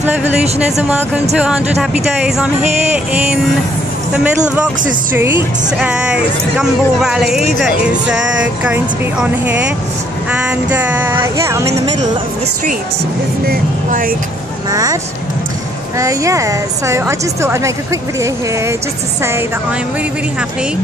Flovvolutioners and welcome to 100 Happy Days. I'm here in the middle of Oxford Street. Uh, it's the Gumball Rally that is uh, going to be on here. And uh, yeah, I'm in the middle of the street. Isn't it like mad? Uh, yeah, so I just thought I'd make a quick video here just to say that I'm really, really happy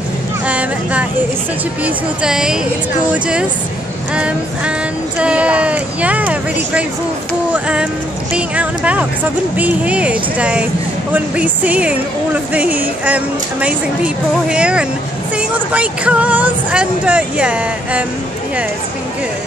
um, that it is such a beautiful day. It's gorgeous. Um, and uh, yeah, really grateful um, being out and about because I wouldn't be here today. I wouldn't be seeing all of the um, amazing people here and seeing all the great cars. And uh, yeah, um, yeah, it's been good.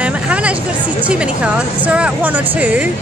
Um, I haven't actually got to see too many cars. So we're at one or two.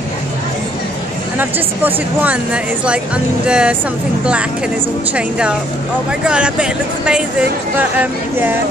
And I've just spotted one that is like under something black and is all chained up. Oh my god, I bet it looks amazing. But um, yeah,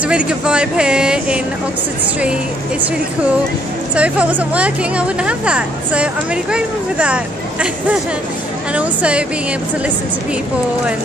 there's a really good vibe here in Oxford Street. It's really cool. So if I wasn't working, I wouldn't have that. So I'm really grateful for that. and also being able to listen to people and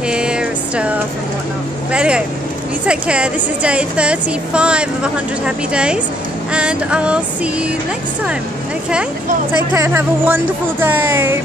hear stuff and whatnot. But anyway, you take care. This is day 35 of 100 happy days and I'll see you next time. Okay? Take care and have a wonderful day.